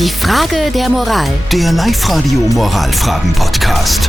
Die Frage der Moral. Der Live-Radio Moralfragen-Podcast.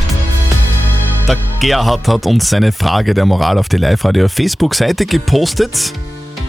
Der Gerhard hat uns seine Frage der Moral auf die Live-Radio Facebook-Seite gepostet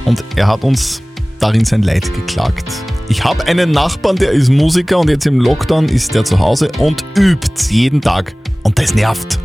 und er hat uns darin sein Leid geklagt. Ich habe einen Nachbarn, der ist Musiker und jetzt im Lockdown ist der zu Hause und übt jeden Tag. Und das nervt.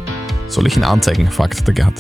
Soll ich ihn anzeigen? fragt der Gerhard.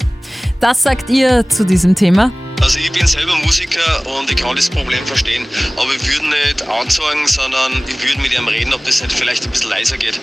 Das sagt ihr zu diesem Thema? Also ich bin selber Musiker und ich kann das Problem verstehen, aber ich würde nicht anzeigen, sondern ich würde mit ihm reden, ob das nicht vielleicht ein bisschen leiser geht.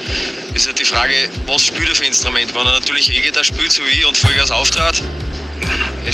Ist halt die Frage, was spielt er für Instrument? Wenn er natürlich E-Gitarre spielt, so wie ich, und Vollgas auftrat,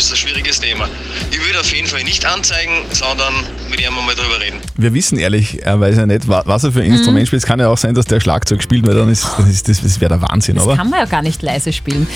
ist das ein schwieriges Thema. Ich würde auf jeden Fall nicht anzeigen, sondern mit ihm mal drüber reden. Wir wissen ehrlicherweise nicht, wa- was er für ein Instrument spielt. Es kann ja auch sein, dass der Schlagzeug spielt, weil dann ist, dann ist das, das wäre der Wahnsinn, Das oder? kann man ja gar nicht leise spielen.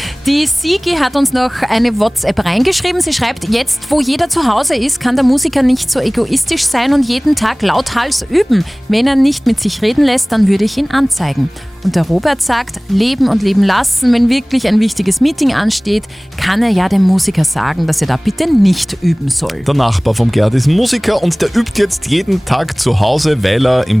Die Sigi hat uns noch eine WhatsApp reingeschrieben. Sie schreibt, jetzt wo jeder zu Hause ist, kann der Musiker nicht so egoistisch sein und jeden Tag lauthals üben. Wenn er nicht mit sich reden lässt, dann würde ich ihn anzeigen. Und der Robert sagt, leben und leben lassen. Wenn wirklich ein wichtiges Meeting ansteht, kann er ja dem Musiker sagen, dass er da bitte nicht üben soll. Der Nachbar vom Gerhard ist Musiker und der übt jetzt jeden Tag zu Hause, weil er im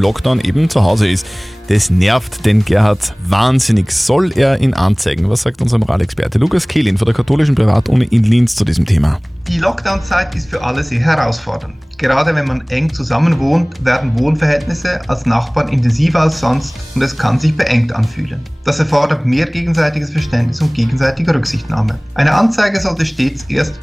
Lockdown eben zu Hause ist. Das nervt den Gerhard wahnsinnig. Soll er ihn anzeigen? Was sagt unser Moralexperte Lukas Kehlin von der katholischen Privatuni in Linz zu diesem Thema? Die Lockdown-Zeit ist für alle sehr herausfordernd. Gerade wenn man eng zusammen wohnt, werden Wohnverhältnisse als Nachbarn intensiver als sonst und es kann sich beengt anfühlen. Das erfordert mehr gegenseitiges Verständnis und gegenseitige Rücksichtnahme. Eine Anzeige sollte stets erst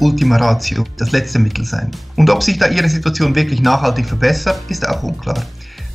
Ultima Ratio, das letzte Mittel sein. Und ob sich da Ihre Situation wirklich nachhaltig verbessert, ist auch unklar.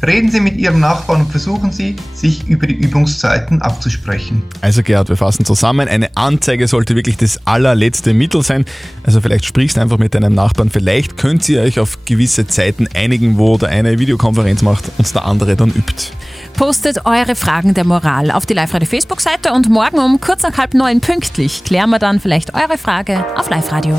Reden Sie mit Ihrem Nachbarn und versuchen Sie, sich über die Übungszeiten abzusprechen. Also Gerhard, wir fassen zusammen. Eine Anzeige sollte wirklich das allerletzte Mittel sein. Also vielleicht sprichst du einfach mit deinem Nachbarn. Vielleicht könnt ihr euch auf gewisse Zeiten einigen, wo der eine Videokonferenz macht und der andere dann übt. Postet eure Fragen der Moral auf die Live-Radio Facebook-Seite und morgen um kurz nach halb neun pünktlich klären wir dann vielleicht eure Frage auf Live-Radio.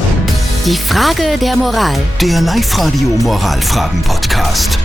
Die Frage der Moral. Der Live-Radio Moralfragen-Podcast.